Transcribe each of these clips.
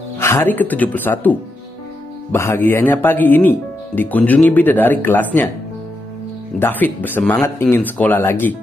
Hari ke-71. Bahagianya pagi ini dikunjungi bidadari kelasnya. David bersemangat ingin sekolah lagi.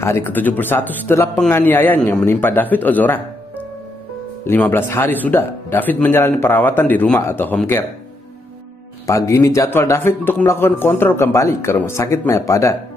Hari ke-71 setelah penganiayaan yang menimpa David Ozora. 15 hari sudah David menjalani perawatan di rumah atau home care. Pagi ini jadwal David untuk melakukan kontrol kembali ke rumah sakit Mayapada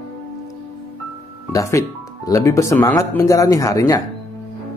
David lebih bersemangat menjalani harinya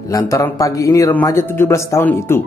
lantaran pagi ini remaja 17 tahun itu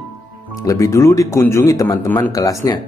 lebih dulu dikunjungi teman-teman kelasnya.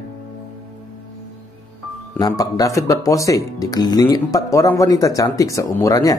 Nampak David berpose dikelilingi empat orang wanita cantik seumurannya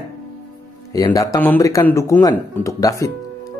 yang datang memberikan dukungan untuk David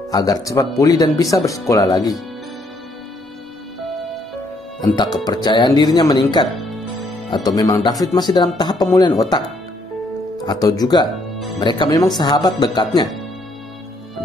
agar cepat pulih dan bisa bersekolah lagi. Entah kepercayaan dirinya meningkat atau memang David masih dalam tahap pemulihan otak atau juga mereka memang sahabat dekatnya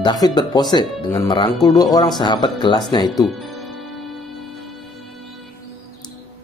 David berpose dengan merangkul dua orang sahabat kelasnya itu.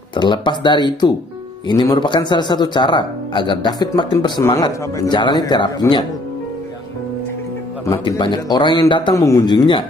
Terlepas dari itu, ini merupakan salah satu cara agar David makin bersemangat menjalani terapinya. Makin banyak orang yang datang mengunjunginya,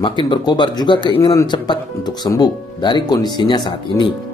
makin berkobar juga keinginan cepat untuk sembuh dari kondisinya saat ini.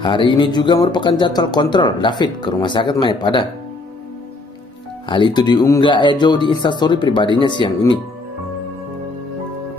Hari ini juga merupakan jadwal kontrol David ke rumah sakit Mayapada Hal itu diunggah Ejo di instastory pribadinya siang ini.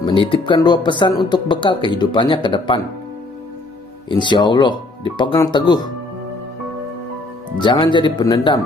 Menitipkan dua pesan untuk bekal kehidupannya ke depan. Insya Allah dipegang teguh. Jangan jadi penendam,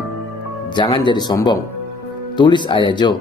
jangan jadi sombong. Tulis Ayah Jo.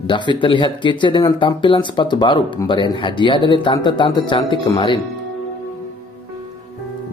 David terlihat kece dengan tampilan sepatu baru pemberian hadiah dari tante-tante cantik kemarin.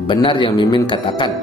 Benar yang Mimin katakan,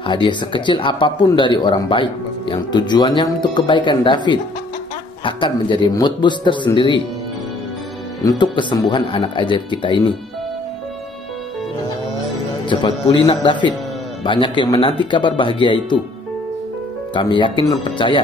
Hadiah sekecil apa pun dari orang baik yang tujuannya untuk kebaikan David akan menjadi mood booster sendiri untuk kesembuhan anak ajaib kita ini. Cepat pulih nak David, banyak yang menanti kabar bahagia itu. Kami yakin dan percaya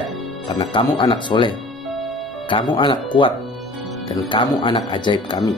karena kamu anak soleh, kamu anak kuat, dan kamu anak ajaib kami.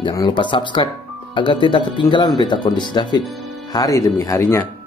Jangan lupa subscribe agar tidak ketinggalan berita kondisi David hari demi harinya.